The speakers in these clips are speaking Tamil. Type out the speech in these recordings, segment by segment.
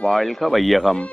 வாழ்க வையகம்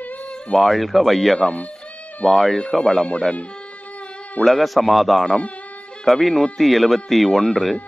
வாழ்க வையகம் வாழ்க வளமுடன். உலக சமாதானம் கவி நூத்தி எழுபத்தி ஒன்று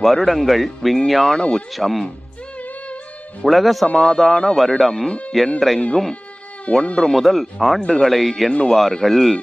வருடங்கள் விஞ்ஞான உச்சம். உலக சமாதான வருடம் என்றெங்கும் ஒன்று முதல் ஆண்டுகளை எண்ணுவார்கள்.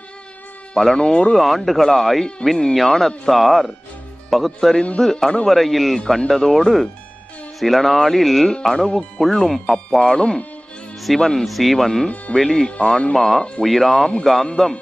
பல நூறு ஆண்டுகளாய் விஞ்ஞானத்தார் பகுத்தறிந்து அணுவரையில் கண்டதோடு சில நாளில் அணுவுக்குள்ளும் அப்பாலும் சிவன் சீவன் வெளி ஆன்மா உயிராம் காந்தம்.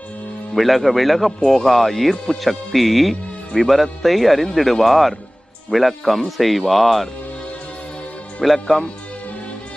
விலக விலக போகா ஈர்ப்பு சக்தி விபரத்தை அறிந்திடுவார் விளக்கம் செய்வார். விளக்கம்.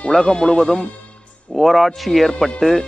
உலகம் முழுவதும் ஓராட்சி ஏற்பட்டு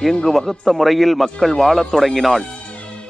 இங்கு வகுத்த முறையில் மக்கள் வாழத் தொடங்கினாள்.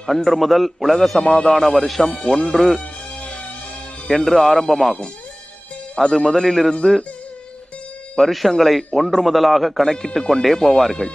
அன்று முதல் உலக சமாதான வருஷம் ஒன்று என்று ஆரம்பமாகும். அது முதலிலிருந்து வருஷங்களை ஒன்று முதலாக கணக்கிட்டு கொண்டே போவார்கள்.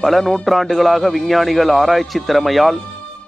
பல நூற்றாண்டுகளாக விஞ்ஞானிகள் ஆராய்ச்சி திறமையால்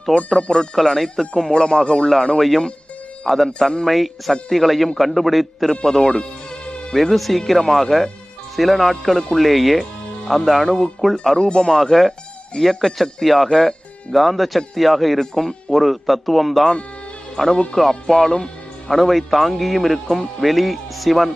தோற்றப் பொருட்கள் அனைத்துக்கும் மூலமாக உள்ள அணுவையும் அதன் தன்மை சக்திகளையும் கண்டுபிடித்திருப்பதோடு வெகு சீக்கிரமாக சில நாட்களுக்குள்ளேயே அந்த அணுவுக்குள் அரூபமாக இயக்க சக்தியாக காந்த சக்தியாக இருக்கும் ஒரு தத்துவம்தான் அணுவுக்கு அப்பாலும் அணுவை தாங்கியும் இருக்கும் வெளி சிவன்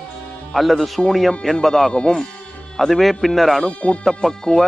அல்லது சூனியம் என்பதாகவும் அதுவே பின்னர் அணு கூட்டப்பக்குவ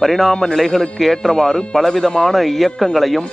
பரிணாம நிலைகளுக்கு ஏற்றவாறு பலவிதமான இயக்கங்களையும்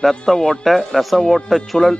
இரத்த ஓட்ட ரச ஓட்ட சுழல்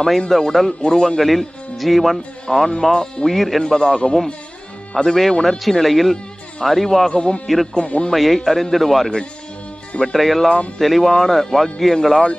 அமைந்த உடல் உருவங்களில் ஜீவன் ஆன்மா உயிர் என்பதாகவும் அதுவே உணர்ச்சி நிலையில் அறிவாகவும் இருக்கும் உண்மையை அறிந்திடுவார்கள். இவற்றையெல்லாம் தெளிவான வாக்கியங்களால்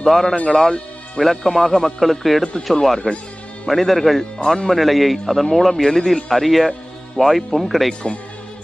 உதாரணங்களால் விளக்கமாக மக்களுக்கு எடுத்துச் சொல்வார்கள். மனிதர்கள் ஆன்ம நிலையை அதன் மூலம் எளிதில் அறிய வாய்ப்பும் கிடைக்கும்.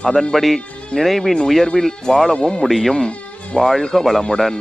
அதன்படி நினைவின் உயர்வில் வாழவும் முடியும். வாழ்க வளமுடன்.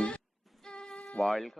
வாழ்க